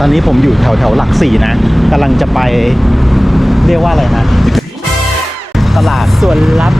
ตอนนี้ผมอยู่แถวแถวหลักสี่นะกำลังจะไปเรียกว่าอะไรนะ ตลาดส่วนลับ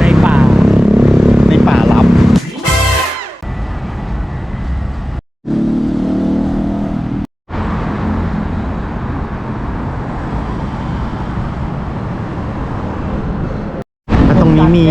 ในป่า ในป่าลับ แล้วตรงนี้มี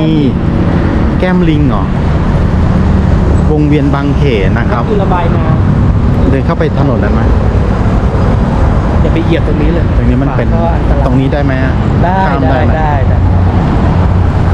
แก้มลิงเหรอ วงเวียนบางเขนนะครับ คือระบายน้เดินเข้าไปถนนนั้นไหมำ อย่าไปเหยียบตรงนี้เลยตรงนี้มันเป็นป่าก็อัตายตรงนี้ได้ไหมอะได้ข้ามได้ไหม ได้ได้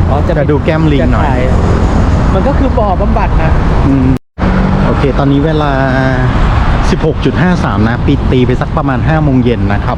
อ๋อจะจะดูแก้มลิงหน่อย จะถ่มันก็คือบ่อบำบัดนะอืมโอเค ตอนนี้เวลา 16.53 นะ ปิดตีไปสักประมาณ 5 โมงเย็นนะครับ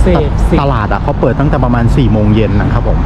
เสพสินตลาดอะเขาเปิดตั้งแต่ประมาณ 4 โมงเย็นนะครับผม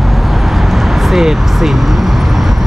เสพสิน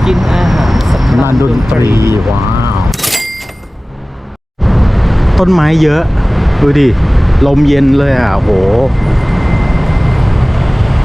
กินอาหารสักลานดนตรี ว้าว ต้นไม้เยอะ ดูดิ ลมเย็นเลยอะโห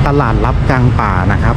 ตลาดรับกลางป่านะครับ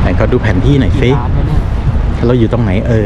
ไหนก็ดูแผนที่หน่อยสิร้าเราอยู่ตรงไหนเอ่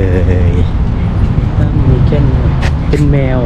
ยมีแค่นเป็นแมว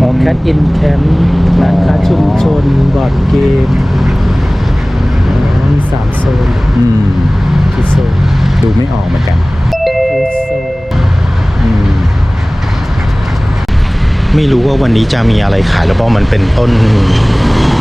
มออแคทอินแคมป์ร้านค้าชุมชน บอร์ดเกมมีสามโซนอืมกี่โซน ดูไม่ออกเหมือนกัน ไม่รู้ว่าวันนี้จะมีอะไรขายหรือเปล่ามันเป็นต้น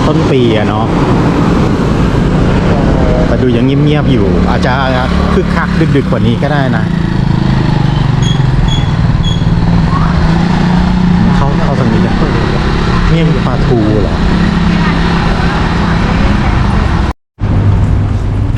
ต้นปีอะเนาะแต่ดูยังเงียบๆอยู่ อาจจะคึกคักดึกๆกว่านี้ก็ได้นะเขาเขาทางนี้เลยเนี่ยมีปลาทูเหรอ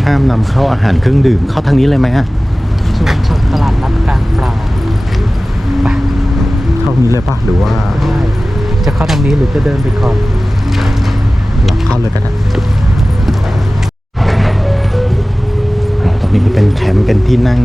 ห้ามนำเข้าอาหารเครื่องดื่มเข้าทางนี้เลยไหมอะชุมชนตลาดนัดกลาง ปลาเข้านี้เลยปะหรือว่าได้จะเข้าทางนี้หรือจะเดินไปก่อนเราเข้าเลยก็ได้อ๋อตรงนี้เป็นแคมป์เป็นที่นั่ง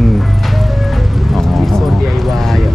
อ๋อมีโซน DIY เหรอ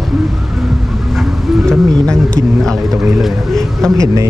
ก็มีนั่งกินอะไรตรงนี้เลยนะต้องเห็นใน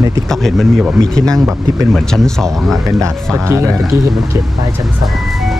ในทิกตอกเห็นมันมีแบบมีที่นั่งแบบที่เป็นเหมือนชั้นสองอะเป็นดาดฟ้าตะกี้ด้วยตะนะกี้เห็นมันเขียนป้ายชั้นสอง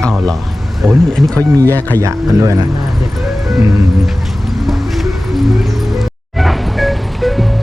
อ้าวเหรอโอ้นี่อันนี้เขามีแยกขยะกันด้วยนะหาเด็กอืม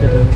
จะเดิน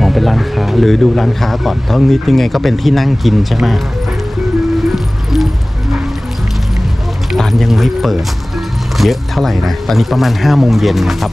มองเป็นร้านค้าหรือดูร้านค้าก่อนทั้งนี้ยังไงก็เป็นที่นั่งกินใช่ไหมร้านยังไม่เปิด เยอะเท่าไหร่นะ ตอนนี้ประมาณ5โมงเย็นนะครับ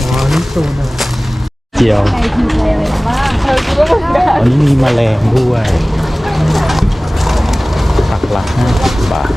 อ๋อนี่โซนอะไรเจียวอันนี้มีแมลงด้วยตักละห้าสิบบาท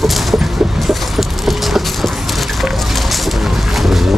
โอ้โห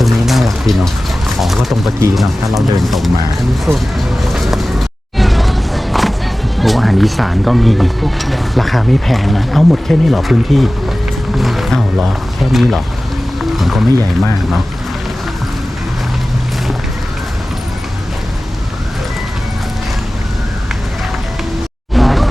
ตรงนี้น่ารักดีเนาะอ๋อก็ตรงปะกีเนาะถ้าเราเดินตรงมาอันนี้โซนโอ้อาหารอีสานก็มีราคาไม่แพงนะ เอาหมดแค่นี้เหรอพื้นที่อ้าวเหรอ แค่นี้เหรอ มันก็ไม่ใหญ่มากเนาะ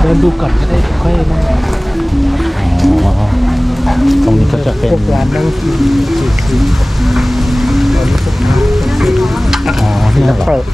เดินดูก่อนก็ได้ค่อยนั่ง ตรงนี้ก็จะเป็นพวกร้านนั่งกินจิบซิตอนนี้พวกร้านเป็นอ๋อเนี่ยเหรอเปิด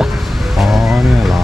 อ๋อเนี่ยเหรอ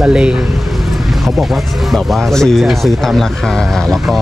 ละเลงเขาบอกว่าแบบว่าบริซื้อจาคซื้อตามราคาแล้วก็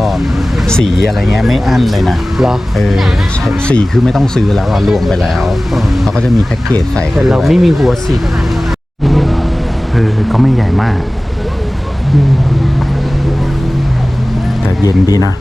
สีอะไรเงี้ยไม่อั้นเลยนะเหรอเออใช่สีคือไม่ต้องซื้อแล้วอะรวมไปแล้วอ๋อเขาก็จะมีแพ็กเกจใส่แต่เราด้วยไม่มีหัวสิเออก็ไม่ใหญ่มากแต่เย็นดีนะ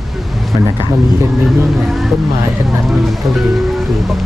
บรรยากาศมันเป็นในนี่ไงต้นไม้อันนั้นมันก็เลยคือแบบ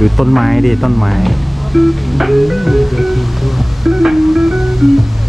ดูต้นไม้ดิต้นไม้มีเวทีด้วย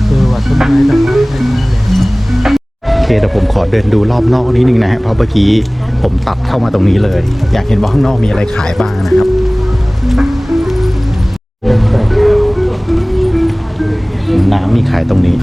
เออว่าต้นไม้แต่ว่าไม่มาเลยโอเคแต่ผมขอเดินดูรอบนอกนิดนึงนะฮะเพราะเมื่อกี้ผมตัดเข้ามาตรงนี้เลย อยากเห็นว่าข้างนอกมีอะไรขายบ้างนะครับน้ำมีขายตรงนี้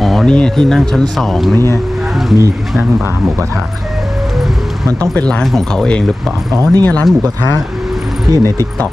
อ๋อนี่ไงที่นั่งชั้นสองนี่ไงมีนั่งบาร์หมูกระทะ มันต้องเป็นร้านของเขาเองหรือเปล่า อ๋อ นี่ไงร้านหมูกระทะที่เห็นในติ๊กต็อก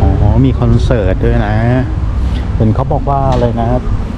อ๋อ มีคอนเสิร์ตด้วยนะเห็นเขาบอกว่าอะไรนะ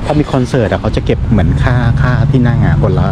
ถ้ามีคอนเสิร์ตอะเขาจะเก็บเหมือนค่าค่าที่นั่งอะคนละ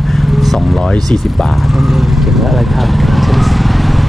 240 บาทนมีเขียนว่าอะไรทางชั้น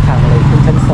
ทางอะไรขึ้นชั้นส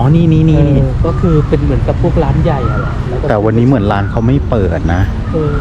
องอ๋อก็คือตรงนี้โอเคอ๋อนี่นี่นี่ เออก็คือเป็นเหมือนกับพวกร้านใหญ่อะแหละล้ก็แต่วันนี้เหมือนร้านเขาไม่เปิดนะเออ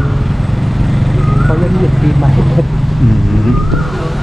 เขายังหยุดปีใหม่อืม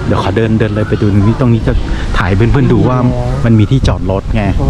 เดี๋ยวขอเดินเดินเลยไปดูนี่ตรงนี้จะถ่ายเพื่อนๆดูว่าอ๋อมันมีที่จอดรถไงอ๋อ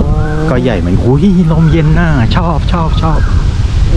ก็ใหญ่เหมือนอุ้ยลมเย็นน่าชอบชอบชอบ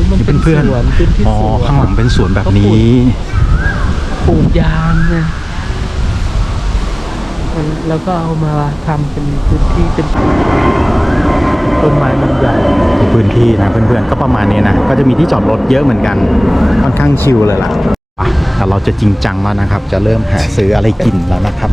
มันนี่เป็นเพื่อนสวนเป็นที่ๆอ๋อสวนข้างหลังเป็นสวนแบบนี้ ปลูกยางนะมันแล้วก็เอามาทำเป็นพื้นที่เป็น ต้นไม้มันใหญ่พื้นที่นะเพื่อนๆก็ประมาณนี้นะก็จะมีที่จอดรถเยอะเหมือนกันค่อนข้างชิลเลยล่ะแต่เราจะจริงจังแล้วนะครับ จะเริ่มหาซื้ออะไรกินแล้วนะครับ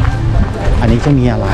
อันนี้จะมีอะไร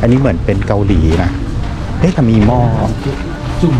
อันนี้เหมือนเป็นเกาหลีนะเอ๊ะแต่มีหม้อจุ่ม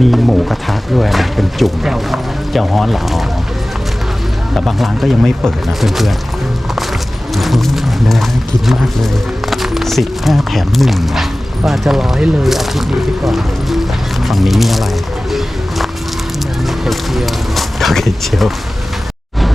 มีหมูกระทะด้วยนะเป็นจุ่มแจ่วฮ้อนเจ้าฮ้อนเหรอแต่บางร้านก็ยังไม่เปิดนะเพื่อนๆเนื้อน่ากินมากเลยสิบห้าแถมหนึ่ง ก็อาจจะรอให้เลยอาทิตย์นี้ไปก่อนฝั่งนี้มีอะไรมันมีไข่เจียวก็เกเชียว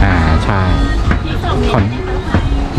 อ่าใช่ขอ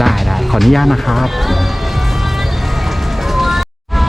ได้ได้ขออนุญาตนะครับ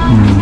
อืม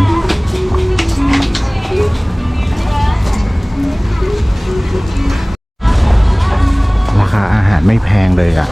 ราคาอาหารไม่แพงเลยอะ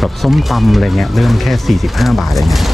แบบส้มตำอะไรเงี้ยเริ่มแค่ 45 บาทเองเนี่ย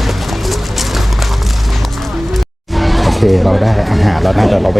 เคเราได้อาหารแล้วนะเดี๋ยวเราไป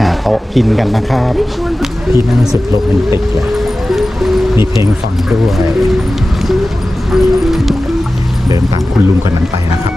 หาโต๊ะกินกันนะครับที่นั่งสุดโรแมนติกเลยมีเพลงฟังด้วย เดินตามคุณลุงคนนั้นไปนะครับ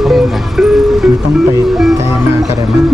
เข้าไงไม่ต้องไปใจมากก็ได้มั้ง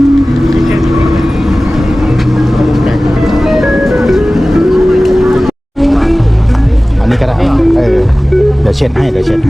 เดี๋ยวเช็ดให้เดี๋ยวเช็ด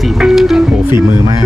ฝีมือโอ้ฝีมือมาก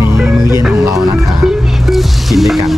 นี่มื้อเย็นของเรานะคะ กินด้วยกัน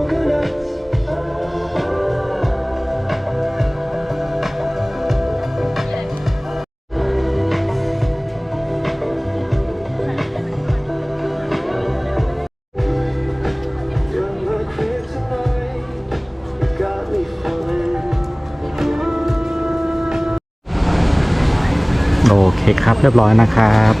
คครับเรียบร้อยนะครับโ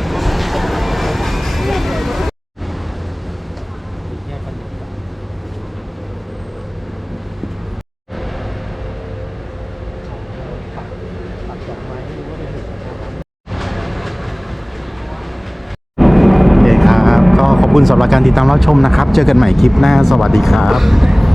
อเคครับก็ขอบคุณสำหรับการติดตามรับชมนะครับ เจอกันใหม่คลิปหน้า สวัสดีครับ